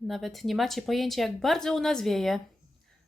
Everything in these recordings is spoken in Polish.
Nawet nie macie pojęcia, jak bardzo u nas wieje.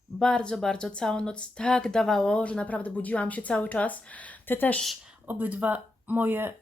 Bardzo, bardzo całą noc tak dawało, że naprawdę budziłam się cały czas. Te też obydwa moje.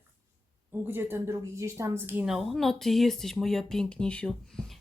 Gdzie ten drugi gdzieś tam zginął? No ty jesteś moja pięknisiu.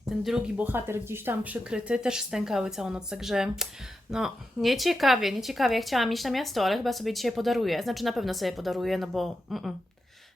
Ten drugi bohater gdzieś tam przykryty też stękały całą noc, także no nieciekawie, nieciekawie. Chciałam iść na miasto, ale chyba sobie dzisiaj podaruję. Znaczy na pewno sobie podaruję, no bo mm-mm.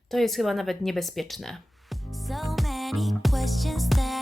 to jest chyba nawet niebezpieczne. So many questions that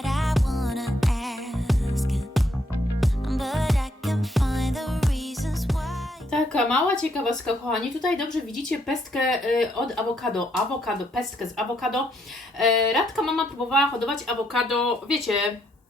Taka mała ciekawostka, kochani. Tutaj dobrze widzicie pestkę y, od awokado. Awokado, pestkę z awokado. E, Radka mama próbowała hodować awokado, wiecie,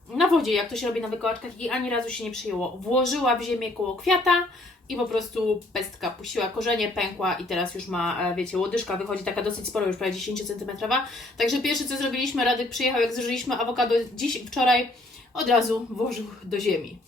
na wodzie, jak to się robi na wykołaczkach i ani razu się nie przyjęło. Włożyła w ziemię koło kwiata i po prostu pestka puściła korzenie, pękła i teraz już ma, e, wiecie, łodyżka wychodzi taka dosyć sporo, już prawie 10 cm. Także pierwsze co zrobiliśmy, Radek przyjechał, jak zużyliśmy awokado dziś, wczoraj, od razu włożył do ziemi.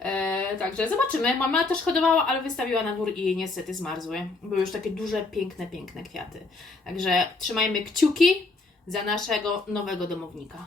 E, także zobaczymy. Mama też hodowała, ale wystawiła na dwór i niestety zmarzły. Były już takie duże, piękne, piękne kwiaty. Także trzymajmy kciuki za naszego nowego domownika.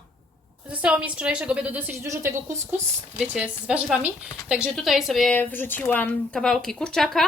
Zostało mi z wczorajszego obiadu dosyć dużo tego kuskus, wiecie, z warzywami. Także tutaj sobie wrzuciłam kawałki kurczaka.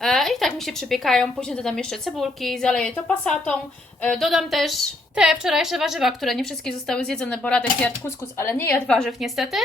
E, I tak mi się przypiekają. Później dodam jeszcze cebulki, zaleję to pasatą. E, dodam też te wczorajsze warzywa, które nie wszystkie zostały zjedzone, bo Radek jadł kuskus, ale nie jadł warzyw niestety.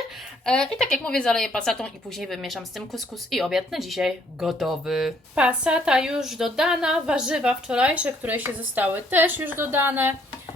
E, I tak jak mówię, zaleję pasatą i później wymieszam z tym kuskus i obiad na dzisiaj gotowy. Pasata już dodana, warzywa wczorajsze, które się zostały też już dodane.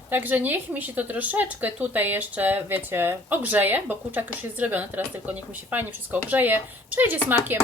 Także niech mi się to troszeczkę tutaj jeszcze, wiecie, ogrzeje, bo kurczak już jest zrobiony, teraz tylko niech mi się fajnie wszystko ogrzeje, przejdzie smakiem.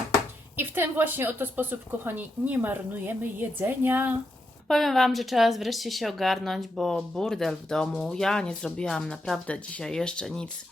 I w ten właśnie oto sposób, kochani, nie marnujemy jedzenia. Powiem Wam, że czas wreszcie się ogarnąć, bo burdel w domu. Ja nie zrobiłam naprawdę dzisiaj jeszcze nic.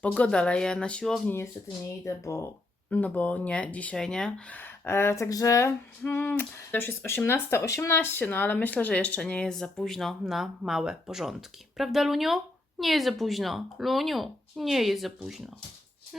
Pogoda leje, na siłowni niestety nie idę, bo no bo nie, dzisiaj nie. E, także hmm, to już jest 18.18, 18, no ale myślę, że jeszcze nie jest za późno na małe porządki. Prawda, Luniu? Nie jest za późno. Luniu, nie jest za późno.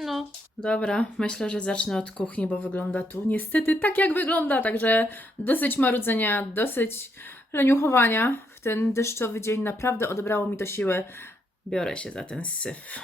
No, dobra, myślę, że zacznę od kuchni, bo wygląda tu niestety tak, jak wygląda. Także dosyć marudzenia, dosyć leniuchowania. W ten deszczowy dzień naprawdę odebrało mi to siłę. Biorę się za ten syf.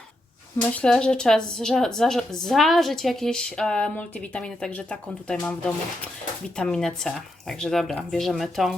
Myślę, że czas za, za, zażyć jakieś e, multivitaminy, także taką tutaj mam w domu witaminę C. Także dobra, bierzemy tą.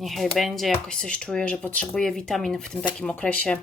Niechaj będzie, jakoś coś czuję, że potrzebuję witamin w tym takim okresie,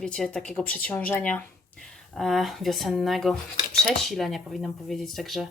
wiecie, takiego przeciążenia e, wiosennego, przesilenia powinnam powiedzieć, także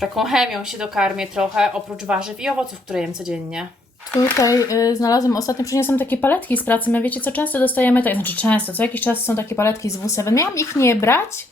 taką chemią się dokarmię trochę, oprócz warzyw i owoców, które jem codziennie. Tutaj y, znalazłam ostatnio, przyniosłam takie paletki z pracy. My wiecie, co często dostajemy, tak, znaczy często, co jakiś czas są takie paletki z W7. Miałam ich nie brać,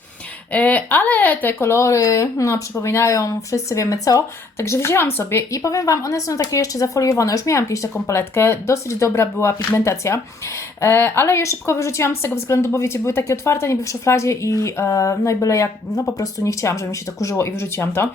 ale te kolory, no, przypominają, wszyscy wiemy co. Także wzięłam sobie i powiem Wam, one są takie jeszcze zafoliowane. Już miałam kiedyś taką paletkę, dosyć dobra była pigmentacja, y, ale je szybko wyrzuciłam z tego względu, bo wiecie, były takie otwarte niby w szufladzie i e, no i byle jak, no po prostu nie chciałam, żeby mi się to kurzyło i wyrzuciłam to.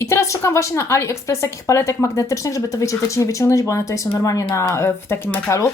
I teraz szukam właśnie na AliExpress takich paletek magnetycznych, żeby to wiecie, te cienie wyciągnąć, bo one tutaj są normalnie na, e, w takim metalu.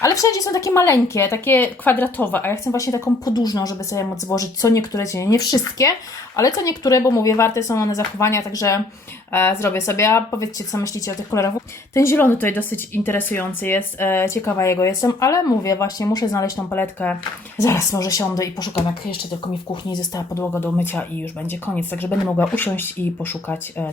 Ale wszędzie są takie maleńkie, takie kwadratowe, a ja chcę właśnie taką podłużną, żeby sobie móc złożyć co niektóre cienie, nie wszystkie, ale co niektóre, bo mówię, warte są one zachowania, także e, zrobię sobie. A powiedzcie, co myślicie o tych kolorach. Ten zielony tutaj dosyć interesujący jest, e, ciekawa jego jestem, ale mówię, właśnie muszę znaleźć tą paletkę. Zaraz może siądę i poszukam, jak jeszcze tylko mi w kuchni została podłoga do mycia i już będzie koniec, także będę mogła usiąść i poszukać e,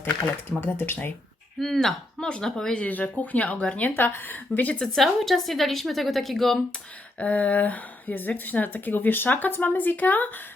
tej paletki magnetycznej. No, można powiedzieć, że kuchnia ogarnięta. Wiecie co, cały czas nie daliśmy tego takiego, e, Jezu, jak to się nazywa, takiego wieszaka, co mamy z Ikea?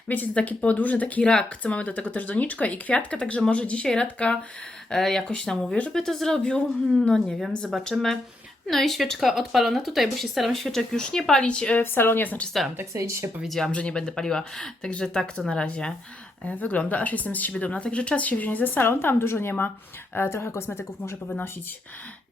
Wiecie, to taki podłużny taki rak, co mamy do tego też doniczkę i kwiatka, także może dzisiaj Radka e, jakoś namówię, żeby to zrobił. No nie wiem, zobaczymy. No i świeczka odpalona tutaj, bo się staram świeczek już nie palić e, w salonie, znaczy staram, tak sobie dzisiaj powiedziałam, że nie będę paliła, także tak to na razie wygląda, aż jestem z siebie dumna, także czas się wziąć za salon, tam dużo nie ma, E, trochę kosmetyków muszę powynosić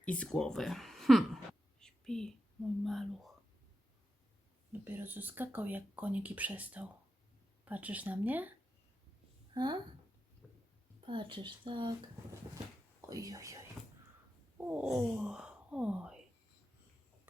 i z głowy. Hmm. Śpi mój maluch. Dopiero zaskakał jak konik i przestał. Patrzysz na mnie? A? Patrzysz, tak? Oj, oj, oj. O, oj.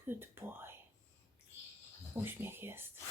Good boy. Uśmiech jest.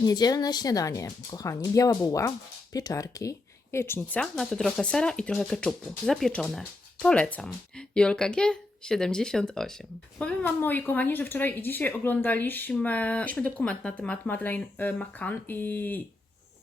Niedzielne śniadanie, kochani. Biała buła, pieczarki, jajecznica, na to trochę sera i trochę keczupu. Zapieczone. Polecam. Jolka G. 78. Powiem Wam, moi kochani, że wczoraj i dzisiaj oglądaliśmy dokument na temat Madeleine e, McCann i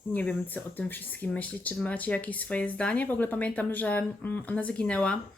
nie wiem, co o tym wszystkim myśleć. Czy macie jakieś swoje zdanie? W ogóle pamiętam, że mm, ona zaginęła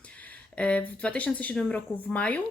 e, w 2007 roku w maju.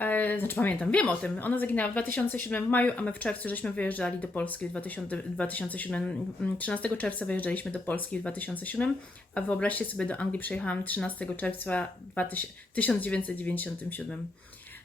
E, Znaczy pamiętam, wiem o tym. Ona zaginęła w 2007 w maju, a my w czerwcu żeśmy wyjeżdżali do Polski w 2000 2007. mm, 13 czerwca wyjeżdżaliśmy do Polski w 2007, a wyobraźcie sobie, do Anglii przyjechałam 13 czerwca 2000 1997.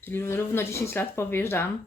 Czyli równo 10 lat po wyjeżdżałam.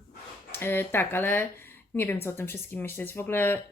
E, tak, ale nie wiem, co o tym wszystkim myśleć. W ogóle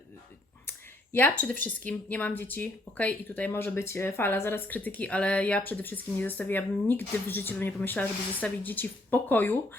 ja przede wszystkim nie mam dzieci, ok? I tutaj może być e, fala zaraz krytyki, ale ja przede wszystkim nie zostawiłabym, nigdy w życiu bym nie pomyślała, żeby zostawić dzieci w pokoju,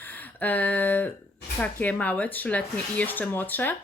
e, takie małe, trzyletnie i jeszcze młodsze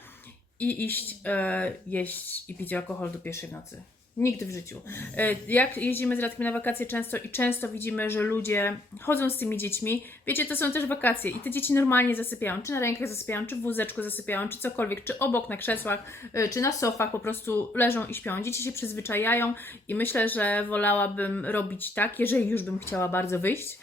i iść e, jeść i pić alkohol do pierwszej nocy. Nigdy w życiu. E, Jak jeździmy z Radkiem na wakacje często i często widzimy, że ludzie chodzą z tymi dziećmi, wiecie, to są też wakacje i te dzieci normalnie zasypiają, czy na rękach zasypiają, czy w wózeczku zasypiają, czy cokolwiek, czy obok na krzesłach, e, czy na sofach po prostu leżą i śpią. Dzieci się przyzwyczajają i myślę, że wolałabym robić tak, jeżeli już bym chciała bardzo wyjść,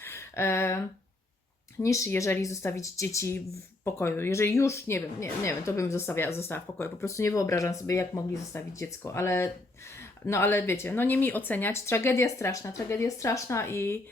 e, niż jeżeli zostawić dzieci w pokoju. Jeżeli już, nie wiem, nie, nie wiem, to bym zostawiała, została w pokoju. Po prostu nie wyobrażam sobie, jak mogli zostawić dziecko, ale no ale wiecie, no nie mi oceniać. Tragedia straszna, tragedia straszna i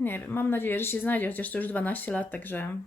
nie wiem, mam nadzieję, że się znajdzie, chociaż to już 12 lat, także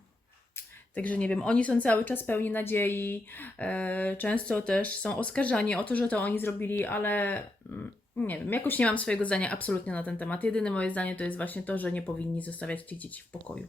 Także nie wiem, oni są cały czas pełni nadziei, e, często też są oskarżani o to, że to oni zrobili, ale mm, nie wiem, jakoś nie mam swojego zdania absolutnie na ten temat. Jedyne moje zdanie to jest właśnie to, że nie powinni zostawiać tych dzieci w pokoju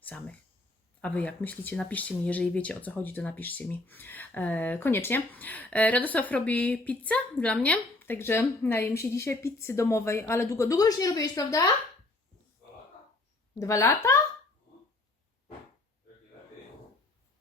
samych. A wy jak myślicie? Napiszcie mi, jeżeli wiecie o co chodzi, to napiszcie mi e, koniecznie. E, Radosław robi pizzę dla mnie, także najem się dzisiaj pizzy domowej, ale długo, długo już nie robiłeś, prawda? Dwa lata?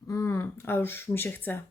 Mm, a już mi się chce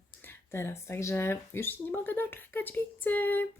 teraz, także już nie mogę doczekać pizzy.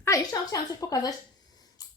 A, jeszcze chciałam coś pokazać.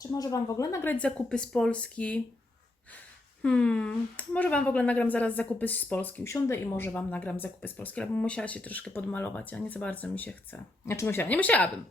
Czy może Wam w ogóle nagrać zakupy z Polski? Hmm, może Wam w ogóle nagram zaraz zakupy z Polski. Usiądę i może Wam nagram zakupy z Polski, ale bym musiała się troszkę podmalować, a nie za bardzo mi się chce. Znaczy musiała, nie musiałabym.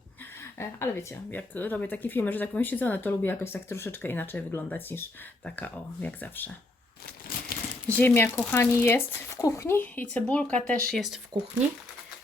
E, Ale wiecie, jak robię takie filmy, że tak powiem siedzone, to lubię jakoś tak troszeczkę inaczej wyglądać niż taka o, jak zawsze. Ziemia, kochani, jest w kuchni i cebulka też jest w kuchni.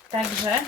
Także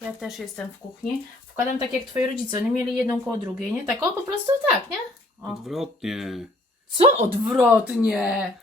ja też jestem w kuchni. Wkładam tak jak twoi rodzice, oni mieli jedną koło drugiej, nie? Tak, o, po prostu tak, nie? O. Odwrotnie. Co odwrotnie?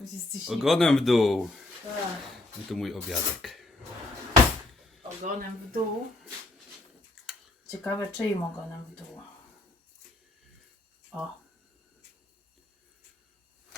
Jesteś Ogonem w dół. Tak, I to mój obiadek. ogonem w dół. Ciekawe, czyim ogonem w dół. O,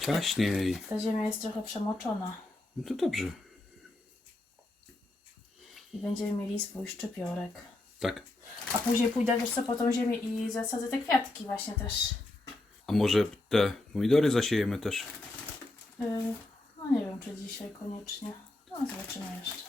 Ciaśniej. ta ziemia jest trochę przemoczona. No to dobrze. I będziemy mieli swój szczypiorek. Tak. A później pójdę, wiesz co, po tą ziemię i zasadzę te kwiatki właśnie też. A może te pomidory zasiejemy też? Yy, no nie wiem, czy dzisiaj koniecznie. No zobaczymy jeszcze.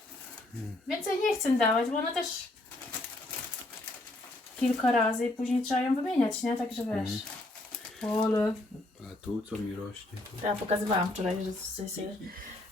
Więcej nie chcę dawać, bo ona też kilka razy i później trzeba ją wymieniać, nie? Także wiesz. Ale... A tu co mi rośnie? Ja pokazywałam wczoraj, że coś sobie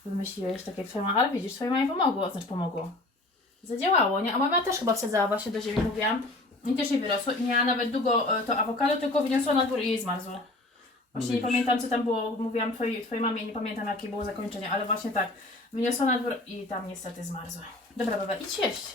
wymyśliłeś takie twoje mama, ale widzisz, twoje mamie pomogło, znaczy pomogło. Zadziałało, nie? A mama też chyba wsadzała właśnie do ziemi, mówiłam. I też jej wyrosło i miała nawet długo e, to awokado, tylko wyniosła na dwór i jej zmarzło. Właśnie nie widzisz. pamiętam co tam było, mówiłam twojej, twojej mamie, nie pamiętam jakie było zakończenie, ale właśnie tak. Wyniosła na dwór i tam niestety zmarzło. Dobra baba, idź jeść.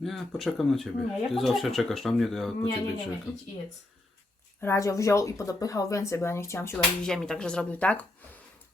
Nie, poczekam na ciebie. Nie, ja Ty poczekam. zawsze czekasz na mnie, to ja po Nie, ciebie nie, nie, nie, czekam. idź i jedz. Radzio wziął i podopychał więcej, bo ja nie chciałam się łazić w ziemi, także zrobił tak.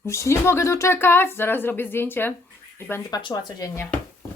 Już się nie mogę doczekać. Zaraz zrobię zdjęcie i będę patrzyła codziennie.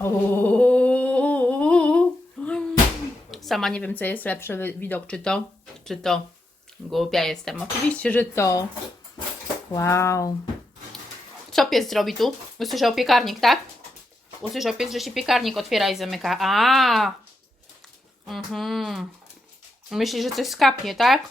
Uuuu. Sama nie wiem, co jest lepszy wi- widok, czy to, czy to. Głupia jestem. Oczywiście, że to. Wow. Co pies zrobi tu? Usłyszał piekarnik, tak? Usłyszał pies, że się piekarnik otwiera i zamyka. A. Mhm. Myśli, że coś skapnie, tak?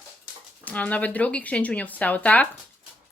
A nawet drugi księciu nie wstał, tak?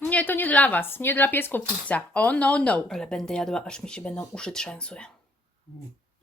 Nie, to nie dla was. Nie dla piesków pizza. O no, no. Ale będę jadła, aż mi się będą uszy trzęsły.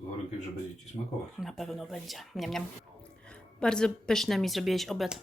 Warunkiem, że będzie ci smakować. Na pewno będzie. Niam, niam. Bardzo pyszny mi zrobiłeś obiad.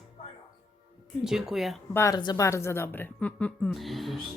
Dziękuję. Bardzo, bardzo dobry. Mm, mm,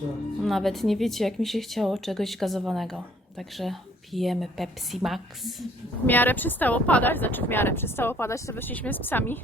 mm. Nawet nie wiecie, jak mi się chciało czegoś gazowanego. Także Pijemy Pepsi Max. W miarę przestało padać, znaczy w miarę przestało padać, to wyszliśmy z psami.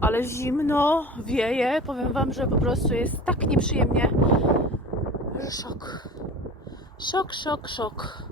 Ale zimno, wieje. Powiem wam, że po prostu jest tak nieprzyjemnie, że szok. Szok, szok, szok.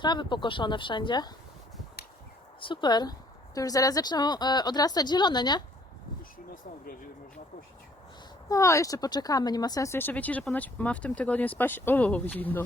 Trawy pokoszone wszędzie. Super. To już zaraz zaczną e, odrastać zielone, nie? Już na sam ogrodzie można kosić. No, jeszcze poczekamy, nie ma sensu. Jeszcze wiecie, że ponoć ma w tym tygodniu spaść. O, zimno.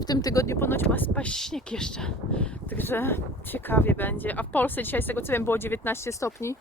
W tym tygodniu ponoć ma spaść śnieg jeszcze. Także ciekawie będzie. A w Polsce dzisiaj, z tego co wiem, było 19 stopni.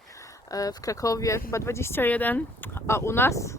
E, W Krakowie chyba 21, a u nas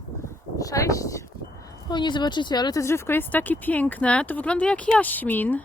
6. O, nie zobaczycie, ale to drzewko jest takie piękne. To wygląda jak jaśmin.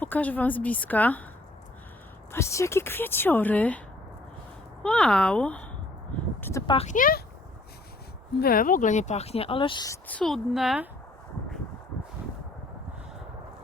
Pokażę wam z bliska. Patrzcie, jakie kwieciory. Wow. Czy to pachnie? Nie, w ogóle nie pachnie, ależ cudne.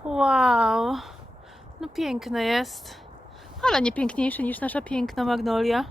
Wow. No piękne jest. Ale nie piękniejsze niż nasza piękna magnolia.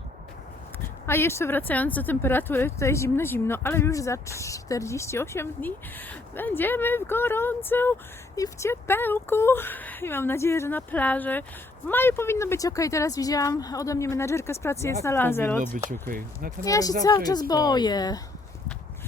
A jeszcze wracając do temperatury, tutaj zimno, zimno, ale już za 48 dni będziemy w gorącu i w ciepełku. I mam nadzieję, że na plaży. W maju powinno być ok. Teraz widziałam ode mnie menadżerka z pracy jest na powinno być okej. Na Ja Kanarach się zawsze cały czas jest boję.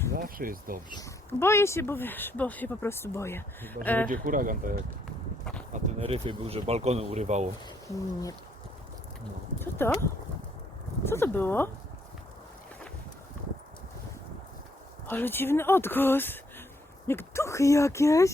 fajnie. Zawsze jest dobrze. Boję się, bo wiesz, bo się po prostu boję. Chyba, że E. będzie huragan, tak jak na Teneryfie był, że balkony urywało. Nie. Co to? Co to było? Ale dziwny odgłos. Jak duchy jakieś.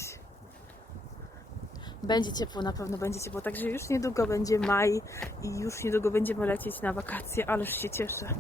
Będzie ciepło, na pewno będzie ciepło. Także już niedługo będzie maj i już niedługo będziemy lecieć na wakacje, ależ się cieszę.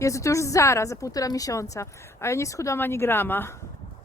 Jezu, to już zaraz, za półtora miesiąca. A ja nie schudłam ani grama.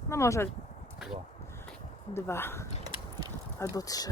No może Dwa. Dwa. Albo trzy.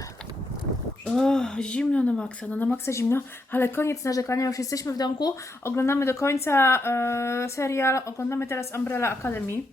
O, zimno na maksa, no na maksa zimno, ale koniec narzekania, już jesteśmy w domku, oglądamy do końca e, serial, oglądamy teraz Umbrella Academy.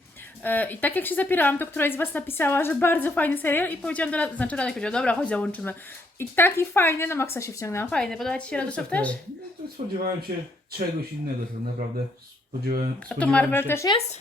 E, I tak jak się zapierałam, to któraś z Was napisała, że bardzo fajny serial i powiedziałam, do, Ra- znaczy Radek powiedział, dobra, chodź załączymy. I taki fajny, na maksa się wciągnęłam, fajny. Podoba Ci się Radosław też? No, to spodziewałem się czegoś innego tak naprawdę. Spodziewałem, A to spodziewałem Marvel się, też jest?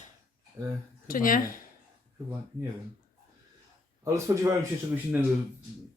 E, Czy chyba nie? Chyba nie wiem. Ale spodziewałem się czegoś innego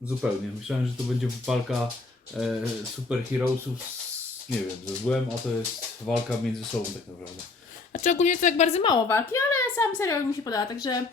zupełnie. Myślałem, że to będzie walka e, superheroesów z, nie wiem, ze złem, a to jest walka między sobą tak naprawdę. Znaczy ogólnie to tak bardzo mało walki, ale sam serial mi się podoba, także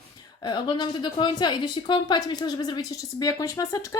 e, oglądamy to do końca, idę się kąpać, myślę, żeby zrobić jeszcze sobie jakąś maseczkę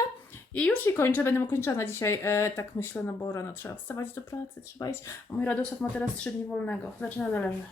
i już i kończę, będę ukończona dzisiaj, e, tak myślę, no bo rano trzeba wstawać do pracy, trzeba iść, a mój Radosław ma teraz 3 dni wolnego, zaczyna zależy,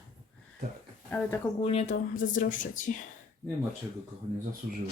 Tak. ale tak ogólnie to zazdroszczę Ci. Nie ma czego, kochanie, zasłużyłem.